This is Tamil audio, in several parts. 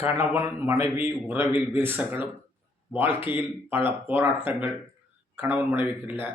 கணவன் மனைவி உறவில் விரிசல்களும் வாழ்க்கையில் பல போராட்டங்கள் கணவன் மனைவிக்கு இல்லை.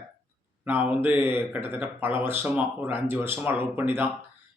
நான் வந்து கிட்டத்தட்ட பல வருஷமாக ஒரு அஞ்சு வருஷமாக லவ் பண்ணி தான்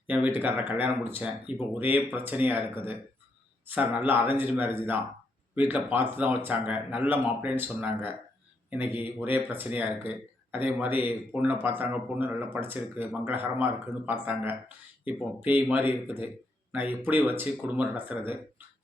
என் வீட்டுக்காரரை கல்யாணம் முடித்தேன். இப்போ ஒரே பிரச்சனையாக இருக்குது. சார் நல்ல அரேஞ்சு மேரேஜ் தான். வீட்டில் பார்த்து தான் வச்சாங்க. நல்ல மாப்பிள்ளைன்னு சொன்னாங்க. இன்றைக்கி ஒரே பிரச்சனையாக இருக்குது அதே மாதிரி பொண்ணை பார்த்தாங்க. பொண்ணு நல்லா படிச்சிருக்கு. மங்களகரமாக இருக்குதுன்னு பார்த்தாங்க. இப்போ பேய் மாதிரி இருக்குது. நான் எப்படி வச்சு குடும்பம் நடத்துறது?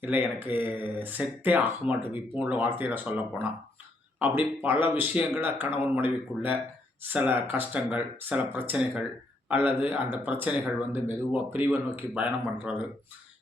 இல்லை எனக்கு செட்டே ஆக மாட்டேங்குது இப்போ உள்ள வார்த்தையில் சொல்ல போனால் அப்படி பல விஷயங்களை கணவன் மனைவிக்குள்ள சில கஷ்டங்கள் சில பிரச்சனைகள் அல்லது அந்த பிரச்சனைகள் வந்து மெதுவாக பிரிவை நோக்கி பயணம் பண்ணுறது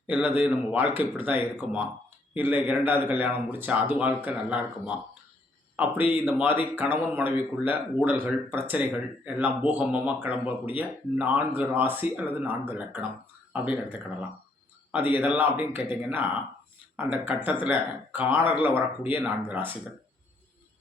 இல்லது நம்ம வாழ்க்கை இப்படி தான் இருக்குமா? இல்லை இரண்டாவது கல்யாணம் முடித்தா அது வாழ்க்கை நல்லா இருக்குமா? அப்படி இந்த மாதிரி கணவன் மனைவிக்குள்ள ஊழல்கள் பிரச்சனைகள் எல்லாம் பூகம்பமாக கிளம்பக்கூடிய நான்கு ராசி அல்லது நான்கு லக்கணம் அப்படின்னு எடுத்துக்கிடலாம். அது எதெல்லாம் அப்படின்னு கேட்டிங்கன்னா அந்த கட்டத்தில் காணரில் வரக்கூடிய நான்கு ராசிகள்.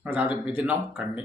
அதாவது மிதுனம் கன்னி.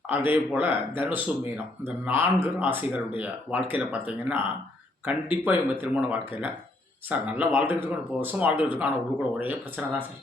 அதே போல் தனுசு மீனம். இந்த நான்கு ராசிகளுடைய வாழ்க்கையில் பார்த்தீங்கன்னா கண்டிப்பாக இவங்க திருமண வாழ்க்கையில் சார் நல்லா வாழ்ந்துக்கிட்டு இருக்கோம். இப்போ வருஷம் வாழ்ந்துக்கிட்டு இருக்கோம். ஆனால் உள்ளுக்குள்ள ஒரே பிரச்சனை தான் சார்.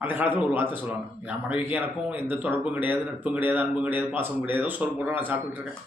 அந்த காலத்தில் ஒரு வார்த்தை சொல்லுவாங்க. என் மனைவிக்கு எனக்கும் எந்த தொடர்பும் கிடையாது நட்பும் கிடையாது அன்பும் கிடையாது பாசமும் கிடையாது. சொல் போட்டு நான் சாப்பிட்டுட்டு இருக்கேன்.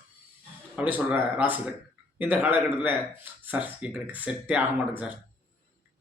அப்படி சொல்கிற ராசிகள். இந்த காலகட்டத்தில் சார் எங்களுக்கு செட்டே ஆக மாட்டேங்குது சார்.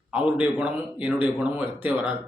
அவருடைய குணமும் என்னுடைய குணமும் எத்தே வராது.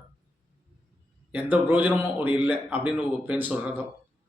எந்த பிரயோஜனமும் ஒரு இல்லை அப்படின்னு ஒரு பெண் சொல்கிறதோ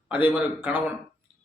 அதே மாதிரி கணவன்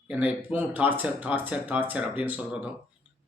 என்னை எப்பவும் டார்ச்சர் டார்ச்சர் டார்ச்சர் அப்படின்னு சொல்கிறதோ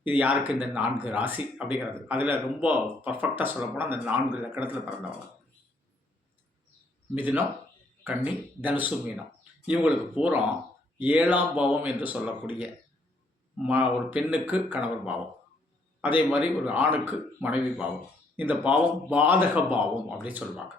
இது யாருக்கு இந்த நான்கு ராசி அப்படிங்கிறது. அதில் ரொம்ப பர்ஃபெக்டாக சொல்லப்போனால் அந்த நான்கு லக்கணத்தில் பிறந்தவங்க. மிதுனம் கன்னி தனுசு மீனம். இவங்களுக்கு பூரா ஏழாம் பாவம் என்று சொல்லக்கூடிய மா ஒரு பெண்ணுக்கு கணவர் பாவம். அதே மாதிரி ஒரு ஆணுக்கு மனைவி பாவம். இந்த பாவம் பாதக பாவம் அப்படின்னு சொல்லுவாங்க.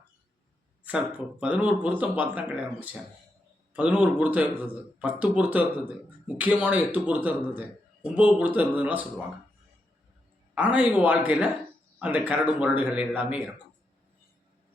சார் இப்போ பதினோரு பொருத்தம் பார்த்து தான் கல்யாணம் முடித்தேன் பதினோரு பொருத்தம் இருந்தது. பத்து பொருத்தம் இருந்தது. முக்கியமான எட்டு பொருத்தம் இருந்தது. ஒம்பது பொருத்தம் இருந்ததுலாம் சொல்லுவாங்க. ஆனால் இவங்க வாழ்க்கையில் அந்த கரடு முரடுகள் எல்லாமே இருக்கும்.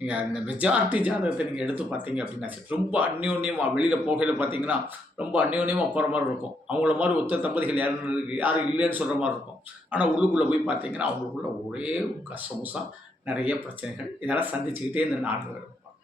நீங்கள் அந்த மெஜாரிட்டி ஜாதகத்தை நீங்கள் எடுத்து பார்த்தீங்க அப்படின்னா சரி, ரொம்ப அந்யோன்யமாக வெளியில் போகையில் பார்த்தீங்கன்னா ரொம்ப அந்யோன்யமாக போகிற மாதிரி இருக்கும். அவங்கள மாதிரி ஒத்த தம்பதிகள் யாரும் யாரும் இல்லைன்னு சொல்கிற மாதிரி இருக்கும். ஆனால் உள்ளுக்குள்ளே போய் பார்த்தீங்கன்னா அவங்களுக்குள்ள ஒரே கசமுசா நிறைய பிரச்சனைகள் இதெல்லாம் சந்திச்சுக்கிட்டே இந்த நாடுகள் இருப்பாங்க.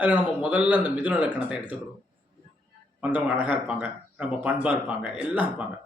அதில் நம்ம முதல்ல அந்த மிதுன இலக்கணத்தை எடுத்துக்கிடுவோம் வந்தவங்க அழகாக இருப்பாங்க ரொம்ப பண்பாக இருப்பாங்க எல்லாம் இருப்பாங்க.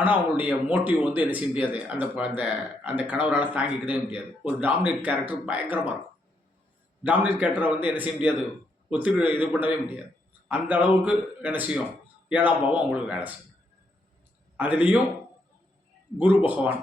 ஆனால் அவங்களுடைய மோட்டிவ் வந்து என்ன செய்ய முடியாது? அந்த அந்த அந்த கணவரால் தாங்கிக்கிட்டே முடியாது. ஒரு டாமினேட் கேரக்டர் பயங்கரமாக இருக்கும். டாமினேட் கேரக்டரை வந்து என்ன செய்ய முடியாது? ஒத்துக்க இது பண்ணவே முடியாது. அந்த அளவுக்கு என்ன செய்யும்? ஏழாம் பாவம் அவங்களுக்கு வேலை செய்யும். அதுலேயும் குரு பகவான்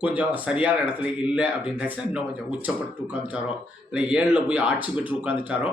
கொஞ்சம் சரியான இடத்துல இல்லை அப்படின்றாச்சுன்னா இன்னும் கொஞ்சம் உச்சப்பட்டு உட்காந்துட்டாரோ இல்லை ஏழில் போய் ஆட்சி பெற்று உட்காந்துட்டாரோ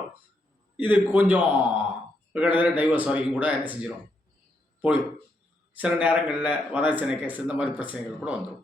இது கொஞ்சம் கிட்டத்தட்ட டைவர்ஸ் வரைக்கும் கூட என்ன செஞ்சிடும் போயிடும் சில நேரங்களில் வரதட்சணை கேஸ் இந்த மாதிரி பிரச்சனைகள் கூட வந்துடும்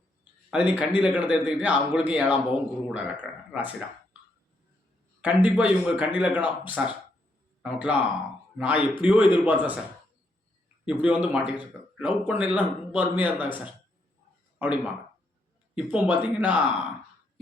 அது நீ கண்ணி லக்கணத்தை எடுத்துக்கிட்டிங்கன்னா அவங்களுக்கும் ஏழாம் பாவம் குரு கூட லக்கணம் ராசி தான் கண்டிப்பாக இவங்க கண்ணி லக்கணம் சார். நமக்குலாம் நான் எப்படியோ எதிர்பார்த்தேன் சார். இப்படி வந்து மாட்டிக்கிட்டு இருக்கேன் லவ் பண்ணலாம் ரொம்ப அருமையாக இருந்தாங்க சார். அப்படிம்பாங்க. இப்போ பார்த்தீங்கன்னா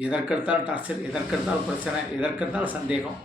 எதற்கெடுத்தாலும் டார்ச்சர் எதற்கெடுத்தாலும் பிரச்சனை எதற்கெடுத்தாலும் சந்தேகம்.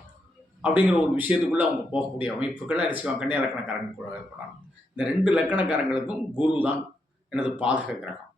அப்படிங்கிற ஒரு விஷயத்துக்குள்ளே அவங்க போகக்கூடிய அமைப்புகளை அரிசிவாங்க கன்னியா லக்கணக்காரங்க கூட ஏற்படாங்க இந்த ரெண்டு லக்கணக்காரங்களுக்கும் குரு தான் எனது பாதக கிரகம்.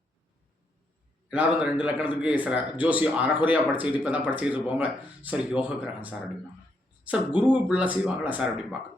எல்லாரும் இந்த ரெண்டு லக்கணத்துக்கு சில ஜோசியம் அறகுறையாக படிச்சுக்கிட்டு இப்போ தான் படிச்சுக்கிட்டு இருப்பவங்க சார் யோக கிரகம் சார் அப்படிம்பாங்க சார் குரு இப்படிலாம் செய்வாங்களா சார்? அப்படிம்பாங்க.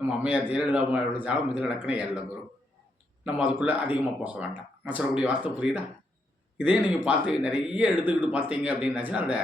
நம்ம அம்மையார் ஜெயலலிதா அம்மையாரோட ஜாதகம் மிதுன லக்கணம் ஏழில் குரு நம்ம அதுக்குள்ளே அதிகமாக போக வேண்டாம். நான் சொல்லக்கூடிய வார்த்தை புரியுதா? இதே நீங்கள் பார்த்து நிறைய எடுத்துக்கிட்டு பார்த்தீங்க அப்படின்னாச்சுன்னா அந்த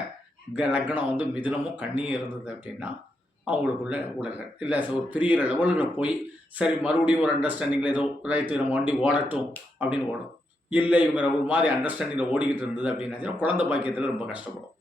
லக்னம் வந்து மிதுனமும் கண்ணியும் இருந்தது அப்படின்னா அவங்களுக்குள்ள உடல்கள் இல்லை ஒரு பெரிய லெவலில் போய் சரி மறுபடியும் ஒரு அண்டர்ஸ்டாண்டிங்கில் ஏதோ ரைட்டு நம்ம வண்டி ஓடட்டும் அப்படின்னு ஓடும். இல்லை இவங்க ஒரு மாதிரி அண்டர்ஸ்டாண்டிங்கில் ஓடிக்கிட்டு இருந்தது அப்படின்னா குழந்தை பாக்கியத்தில் ரொம்ப கஷ்டப்படும்.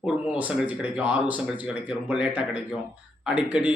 ஒரு மூணு வருஷம் கழிச்சு கிடைக்கும் ஆறு வருஷம் கழிச்சு கிடைக்கும் ரொம்ப லேட்டாக கிடைக்கும். அடிக்கடி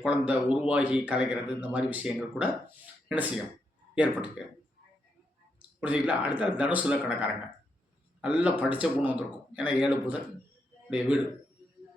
குழந்தை உருவாகி கலைக்கிறது இந்த மாதிரி விஷயங்கள் கூட என்ன செய்யும்? ஏற்பட்டுக்கு புரிஞ்சுக்கலாம் அடுத்த தனுசுல கணக்காரங்க. நல்லா படித்த பொண்ணு வந்திருக்கும். ஏன்னா ஏழு புதன். உடைய வீடு.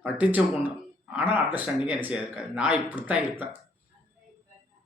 பட்டிச்ச பொண்ணு. ஆனால் அண்டர்ஸ்டாண்டிங்கே என்ன செய்யாது இருக்காது. நான் இப்படி தான் இருப்பேன்.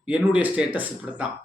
என்னுடைய ஸ்டேட்டஸ் இப்படி தான்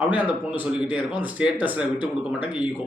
அப்படின்னு அந்த பொண்ணு சொல்லிக்கிட்டே இருக்கும். அந்த ஸ்டேட்டஸில் விட்டு கொடுக்க மாட்டாங்க ஈகோ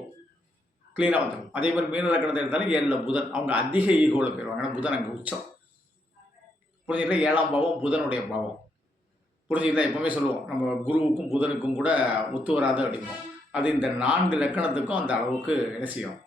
க்ளீனாக வந்துடும் அதே மாதிரி மீன லக்கணத்தை எடுத்தாலும் ஏழில் புதன். அவங்க அதிக ஈகோவில் போயிடுவாங்க. ஏன்னா புதன் அங்கே உச்சம். புரிஞ்சுக்கிட்டா? ஏழாம் பாவம் புதனுடைய பாவம். புரிஞ்சுக்கிட்டா? எப்பவுமே சொல்லுவோம் நம்ம குருவுக்கும் புதனுக்கும் கூட ஒத்து வராது அப்படிம்போம் அது இந்த நான்கு லக்கணத்துக்கும் அந்த அளவுக்கு என்ன செய்யும்?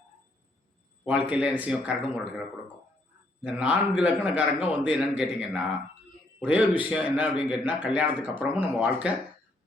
வாழ்க்கையில் என்ன செய்யும்? கரடு முரடுகளை கொடுக்கும். இந்த நான்கு லக்கணக்காரங்க வந்து என்னன்னு கேட்டிங்கன்னா ஒரே ஒரு விஷயம் என்ன அப்படின்னு கேட்டிங்கன்னா கல்யாணத்துக்கு அப்புறமும் நம்ம வாழ்க்கை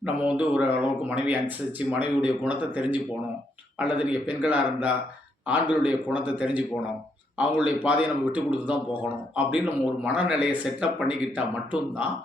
நம்ம வந்து ஒரு அளவுக்கு மனைவி அனுசரித்து மனைவியுடைய குணத்தை தெரிஞ்சு போகணும். அல்லது நீங்கள் பெண்களாக இருந்தால் ஆண்களுடைய குணத்தை தெரிஞ்சு போகணும். அவங்களுடைய பாதையை நம்ம விட்டு கொடுத்து தான் போகணும். அப்படின்னு நம்ம ஒரு மனநிலையை செட்டப் பண்ணிக்கிட்டால் மட்டும்தான்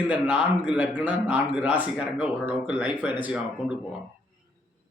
இந்த நான்கு லக்னம் நான்கு ராசிக்காரங்க ஓரளவுக்கு லைஃப்பை என்ன செய்வாங்க? கொண்டு போவாங்க.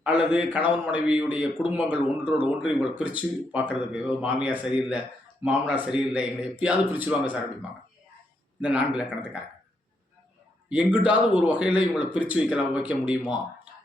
அல்லது கணவன் மனைவியுடைய குடும்பங்கள் ஒன்றோடு ஒன்று இவங்களை பிரித்து பார்க்குறதுக்கு மாமியார் சரியில்லை மாமனார் சரியில்லை எங்களை எப்படியாவது பிரிச்சுருவாங்க சார் அப்படிம்பாங்க. இந்த நான்கு லக்கணத்துக்காரங்க எங்கிட்டாவது ஒரு வகையில் இவங்களை பிரித்து வைக்கலாம் வைக்க முடியுமா?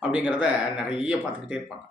அப்படிங்கிறத நிறைய பார்த்துக்கிட்டே இருப்பாங்க.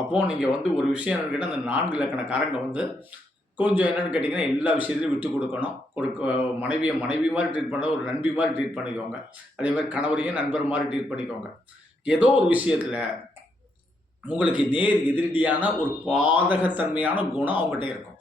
அப்போது நீங்கள் வந்து ஒரு விஷயம் என்னன்னு கேட்டால் அந்த நான்கு இலக்கணக்காரங்க வந்து கொஞ்சம் என்னென்னு கேட்டிங்கன்னா எல்லா விஷயத்துலையும் விட்டு கொடுக்கணும். ஒரு மனைவியை மனைவி மாதிரி ட்ரீட் பண்ண ஒரு நண்பி மாதிரி ட்ரீட் பண்ணிக்கோங்க. அதே மாதிரி கணவரையும் நண்பர் மாதிரி ட்ரீட் பண்ணிக்கோங்க. ஏதோ ஒரு விஷயத்தில் உங்களுக்கு நேர் எதிரடியான ஒரு பாதகத்தன்மையான குணம் அவங்ககிட்ட இருக்கும்.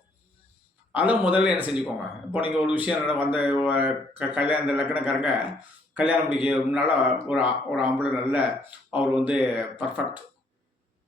அதை முதல்ல என்ன செஞ்சுக்கோங்க. இப்போ நீங்கள் ஒரு விஷயம் வந்த க கல்யாணம் இந்த லக்கணக்காரங்க கல்யாணம் முடிக்க முன்னால் ஒரு ஒரு ஆம்பளை நல்ல அவர் வந்து பர்ஃபெக்ட்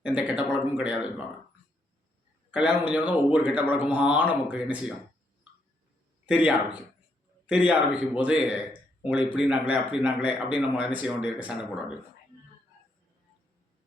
எந்த கெட்ட பழக்கமும் கிடையாது இருப்பாங்க கல்யாணம் முடிஞ்சவங்க ஒவ்வொரு கெட்ட பழக்கமாக நமக்கு என்ன செய்யும்? தெரிய ஆரம்பிக்கும். தெரிய ஆரம்பிக்கும் போது உங்களை இப்படினாங்களே அப்படின்னாங்களே அப்படின்னு நம்ம என்ன செய்ய வேண்டியிருக்கு? சண்டை போட வேண்டியிருக்கும்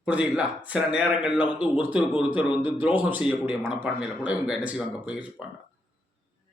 புரிஞ்சுங்களா சில நேரங்களில் வந்து ஒருத்தருக்கு ஒருத்தர் வந்து துரோகம் செய்யக்கூடிய மனப்பான்மையில் கூட இவங்க என்ன செய்வாங்க? போயிட்டு இருப்பாங்க.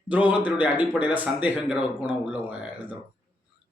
துரோகத்தினுடைய அடிப்படையில் சந்தேகங்கிற ஒரு குணம் உள்ளவங்க எழுதுறோம்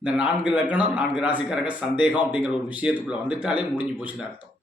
இந்த நான்கு லக்கணம் நான்கு ராசிக்காரங்க சந்தேகம் அப்படிங்கிற ஒரு விஷயத்துக்குள்ளே வந்துட்டாலே முடிஞ்சு போச்சுன்னு அர்த்தம்.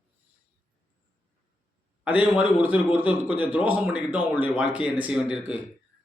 அதே மாதிரி ஒருத்தருக்கு ஒருத்தர் கொஞ்சம் துரோகம் பண்ணிக்கிட்டும் அவங்களுடைய வாழ்க்கையை என்ன செய்ய வேண்டியிருக்கு?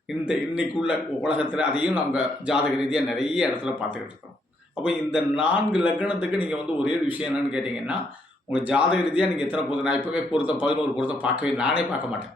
இந்த இன்னைக்குள்ள உலகத்தில் அதையும் நம்ம ஜாதக ரீதியாக நிறைய இடத்துல பார்த்துக்கிட்டு இருக்கோம். அப்போ இந்த நான்கு லக்கணத்துக்கு நீங்கள் வந்து ஒரே ஒரு விஷயம் என்னன்னு கேட்டிங்கன்னா உங்கள் ஜாதக ரீதியாக நீங்கள் எத்தனை பொருத்தம் நான் எப்போவுமே பொருத்தம் பதினோரு பொருத்தம் பார்க்கவே நானே பார்க்க மாட்டேன்.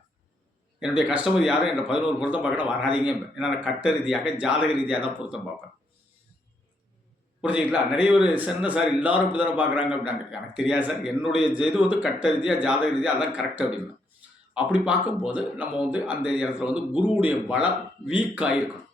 என்னுடைய கஸ்டமர் யாரும் என்னை பதினோரு பொருத்தம் பார்க்கணும் வராதீங்க. ஏன்னா நான் கட்ட ரீதியாக ஜாதக ரீதியாக தான் பொருத்தம் பார்ப்பேன். புரிஞ்சுக்கலாம் நிறைய ஒரு சின்ன சார் எல்லாரும் இப்படி தானே பார்க்குறாங்க? அப்படின்னாங்க. எனக்கு தெரியாது சார். என்னுடைய இது வந்து கட்ட ரீதியாக ஜாதக ரீதியாக அதான் கரெக்ட் அப்படின்னு. அப்படி பார்க்கும்போது நம்ம வந்து அந்த இடத்துல வந்து குருவுடைய பலம் வீக் ஆகிருக்கும்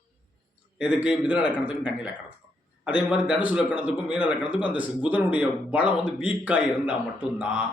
எதுக்கு? மிதுன லக்கணத்துக்கும் கன்னி லக்கணத்துக்கும். அதே மாதிரி தனுசு லக்கணத்துக்கும் மீன லக்கணத்துக்கும் அந்த புதனுடைய பலம் வந்து வீக்காக இருந்தால் மட்டும்தான்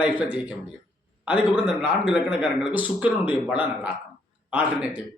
லைஃப்பில் ஜெயிக்க முடியும். அதுக்கப்புறம் இந்த நான்கு லக்கணக்காரங்களுக்கு சுக்கரனுடைய பலம் நல்லா இருக்கணும் ஆல்டர்னேட்டிவ்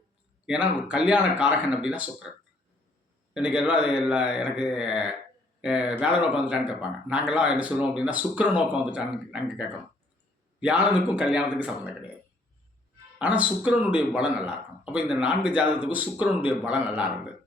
ஏன்னா கல்யாண காரகன் அப்படின்னா சுக்கிரன். இன்னைக்கு எல்லாம் அது எல்லாம் எனக்கு வேலை நோக்கம் வந்துட்டான்னு கேட்பாங்க. நாங்கள்லாம் என்ன சொல்லுவோம் அப்படின்னா சுக்கிர நோக்கம் வந்துட்டான்னு நாங்கள் கேட்கணும். வியாழனுக்கும் கல்யாணத்துக்கும் சம்மந்தம் கிடையாது. ஆனால் சுக்கிரனுடைய பலம் நல்லா இருக்கும் அப்போ இந்த நான்கு ஜாதகத்துக்கும் சுக்கிரனுடைய பலம் நல்லா இருந்தது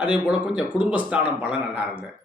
அதே போல் கொஞ்சம் குடும்பஸ்தானம் பலம் நல்லா இருந்தது.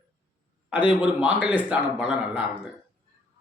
அதே போல் மாங்கல்யஸ்தானம் பலம் நல்லா இருந்தது.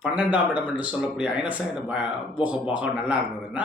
பன்னெண்டாம் இடம் என்று சொல்லக்கூடிய அயனசாயன ப போக போகம் நல்லா இருந்ததுன்னா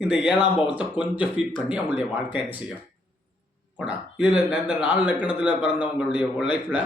இந்த ஏழாம் பாவத்தை கொஞ்சம் ஃபீட் பண்ணி அவங்களுடைய வாழ்க்கை என்ன செய்யும்? கொடா இதில் இந்த நாலு லக்கணத்தில் பிறந்தவங்களுடைய லைஃப்பில்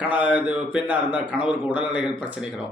கண இது பெண்ணாக இருந்தால் கணவருக்கு உடல்நிலைகள் பிரச்சனைகளோ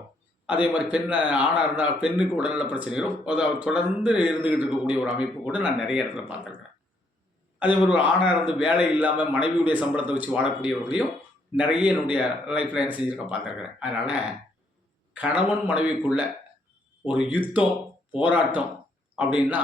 அதே மாதிரி பெண்ணை ஆணாக இருந்தால் பெண்ணுக்கு உடல்நல பிரச்சனைகளோ அதை தொடர்ந்து இருந்துக்கிட்டு இருக்கக்கூடிய ஒரு அமைப்பு கூட நான் நிறைய இடத்துல பார்த்துருக்கேன். அதே மாதிரி ஒரு ஆணாக இருந்து வேலை இல்லாமல் மனைவியுடைய சம்பளத்தை வச்சு வாழக்கூடியவர்களையும் நிறைய என்னுடைய லைஃப்பில் என்ன செஞ்சுருக்கேன் பார்த்துருக்குறேன். அதனால் கணவன் மனைவிக்குள்ள ஒரு யுத்தம் போராட்டம் அப்படின்னா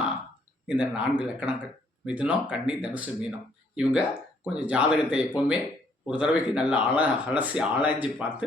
இந்த நான்கு லக்கணங்கள். மிதுனம் கன்னி தனுசு மீனம். இவங்க கொஞ்சம் ஜாதகத்தை எப்போவுமே ஒரு தடவைக்கு நல்லா அல அலசி ஆராய்ஞ்சு பார்த்து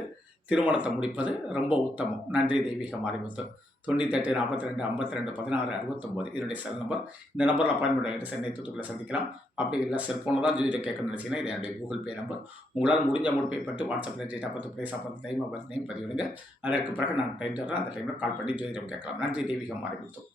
திருமணத்தை முடிப்பது ரொம்ப உத்தமம். நன்றி தெய்வீக மாரிமுத்து தொண்ணூத்தெட்டு நாற்பத்தி ரெண்டு ஐம்பத்தி ரெண்டு பதினாறு அறுபத்தொம்போது. இதனுடைய செல் நம்பர் இந்த நம்பரில் அப்பாயின்மெண்ட் ஆகிட்டு சென்னை தூத்துக்குள்ள சந்திக்கலாம். அப்படி இல்லை செல்ஃபோனில் தான் ஜோதிடம் கேட்கணும்னு நினச்சிங்கன்னா இது என்னுடைய கூகுள் பே நம்பர் உங்களால் முடிஞ்ச அமௌண்ட் பே பண்ணிட்டு வாட்ஸ்அப்பில் டேட்டா பார்த்து பிளேஸ் பார்த்து டைம் பார்த்து நேம் பதிவிடுங்க. அதற்கு பிறகு நான் டைம் தர்றேன் அந்த டைமில் கால் பண்ணி ஜோதிடம் கேட்கலாம். நன்றி தெய்வீகம் ஆரம்பித்தோம்.